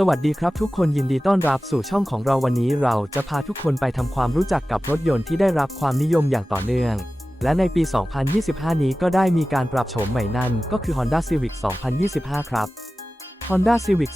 สวัสดีครับทุกคนยินดีต้อนรับสู่ช่องของเราวันนี้เราจะพาทุกคนไปทำความรู้จักกับรถยนต์ที่ได้รับความนิยมอย่างต่อเนื่อง และในปี 2025 นี้ก็ได้มีการปรับโฉมใหม่นั่นก็คือ Honda Civic 2025 ครับ Honda Civic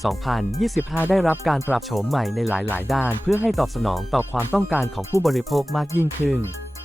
2025 ได้รับการปรับโฉมใหม่ในหลาย ๆ ด้าน เพื่อให้ตอบสนองต่อความต้องการของผู้บริโภคมากยิ่งขึ้น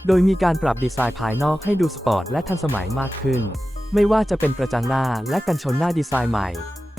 โดยมีการปรับดีไซน์ภายนอกให้ดูสปอร์ตและทันสมัยมากขึ้น ไม่ว่าจะเป็นกระจังหน้าและกันชนหน้าดีไซน์ใหม่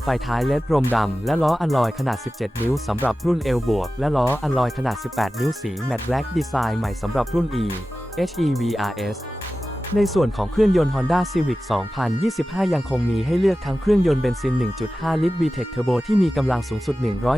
ฟท้ายเลดรมดำและล้ออัลลอยขนาด 17 นิ้วสำหรับรุ่น L บวกและล้ออัลลอยขนาด 18 นิ้วสีแมตต์แบล็กดีไซน์ใหม่สำหรับรุ่น E HEVRS ในส่วนของเครื่องยนต์ Honda Civic 2025 ยังคงมีให้เลือกทั้งเครื่องยนต์เบนซิน 1.5 ลิตร VTEC Turbo ที่มีกำลังสูงสุด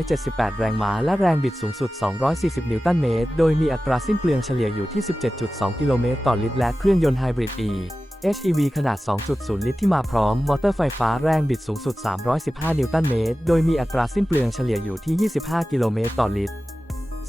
178 แรงม้า และแรงบิดสูงสุด 240 นิวตันเมตร โดยมีอัตราสิ้นเปลืองเฉลี่ยอยู่ที่ 17.2 กิโลเมตรต่อลิตร และเครื่องยนต์ไฮบริด E HEV ขนาด 2.0 ลิตรที่มาพร้อม มอเตอร์ไฟฟ้าแรงบิดสูงสุด 315 นิวตันเมตร โดยมีอัตราสิ้นเปลืองเฉลี่ยอยู่ที่ 25 กิโลเมตรต่อลิตร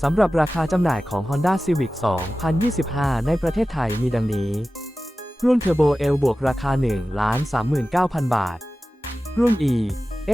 สำหรับราคาจำหน่ายของ Honda Civic 2025 ในประเทศไทยมีดังนี้ รุ่น Turbo L บวกราคา 1,39,000 บาท รุ่น E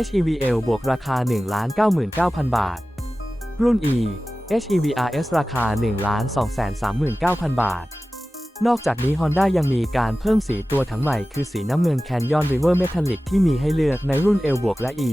HEVL บวกราคา 1,99,000 บาท รุ่น E HEVRS ราคา 1,239,000 บาท นอกจากนี้ Honda ยังมีการเพิ่มสีตัวถังใหม่คือสีน้ำเงิน Canyon River Metallic ที่มีให้เลือกในรุ่น L บวกและ E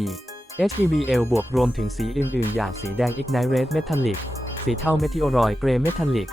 HEVL บวกรวมถึงสีอื่น ๆ อย่างสีแดง Ignite Red Metallic สีเทา Meteoroid Grey Metallic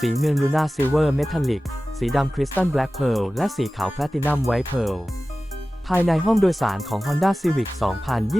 สีเงิน Luna Silver Metallic สีดำ Crystal Black Pearl และสีขาว Platinum White Pearl ภายในห้องโดยสารของ Honda Civic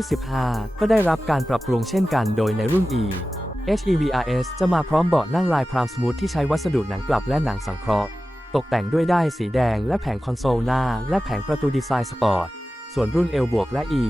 2025 ก็ได้รับการปรับปรุงเช่นกันโดยในรุ่น E HEVRS จะมาพร้อมเบาะนั่งลายพรามสมูทที่ใช้วัสดุหนังกลับและหนังสังเคราะห์ ตกแต่งด้วยด้ายสีแดงและแผงคอนโซลหน้า และแผงประตูดีไซน์สปอร์ต ส่วนรุ่น L บวกและ E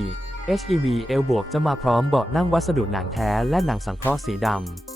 HEV L บวกจะมาพร้อมเบาะนั่งวัสดุหนังแท้และหนังสังเคราะห์สีด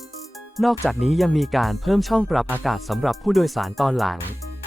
ำ นอกจากนี้ยังมีการเพิ่มช่องปรับอากาศสำหรับผู้โดยสารตอนหลัง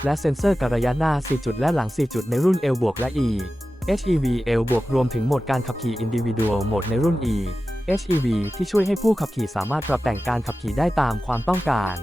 และเซ็นเซอร์กระยะหน้า 4 จุดและหลัง 4 จุดในรุ่น L บวกและ E HEV L บวกรวมถึงโหมดการขับขี่ Individual โหมดในรุ่น E HEV ที่ช่วยให้ผู้ขับขี่สามารถปรับแต่งการขับขี่ได้ตามความต้องการ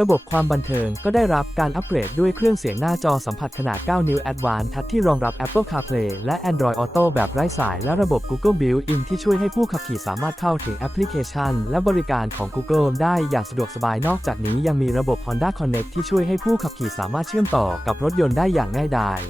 ระบบความบันเทิงก็ได้รับการอัปเกรดด้วยเครื่องเสียงหน้าจอสัมผัสขนาด 9 นิ้ว Advanced Touch ที่รองรับ Apple CarPlay และ Android Auto แบบไร้สาย และระบบ Google Built-in ที่ช่วยให้ผู้ขับขี่สามารถเข้าถึงแอปพลิเคชัน และบริการของ Google ได้อย่างสะดวกสบายนอกจากนี้ยังมีระบบ Honda Connect ที่ช่วยให้ผู้ขับขี่สามารถเชื่อมต่อกับรถยนต์ได้อย่างง่ายดาย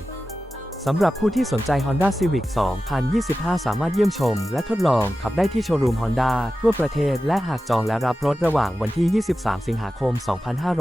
สำหรับผู้ที่สนใจ Honda Civic 2025 สามารถเยี่ยมชม และทดลองขับได้ที่โชว์รูม Honda ทั่วประเทศ และหากจองและรับรถระหว่างวันที่ 23 สิงหาคม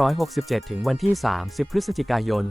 2567 ถึงวันที่ 30 พฤศจิกายน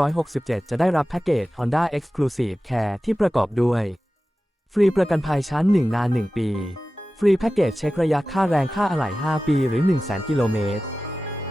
2567 จะได้รับแพ็กเกจ Honda Exclusive Care ที่ประกอบด้วย ฟรีประกันภัยชั้น 1 นาน 1 ปี ฟรีแพ็กเกจเช็คระยะค่าแรงค่าอะไหล่5 ปีหรือ 100,000 กิโลเมตร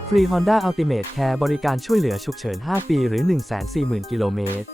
ฟรี Honda Ultimate Care บริการช่วยเหลือฉุกเฉิน 5 ปีหรือ 140,000 กิโลเมตร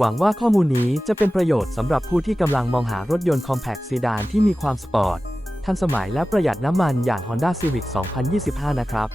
หวังว่าข้อมูลนี้จะเป็นประโยชน์สำหรับผู้ที่กำลังมองหารถยนต์คอมแพคซีดานที่มีความสปอร์ต ทันสมัยและประหยัดน้ำมันอย่าง Honda Civic 2025 นะครับ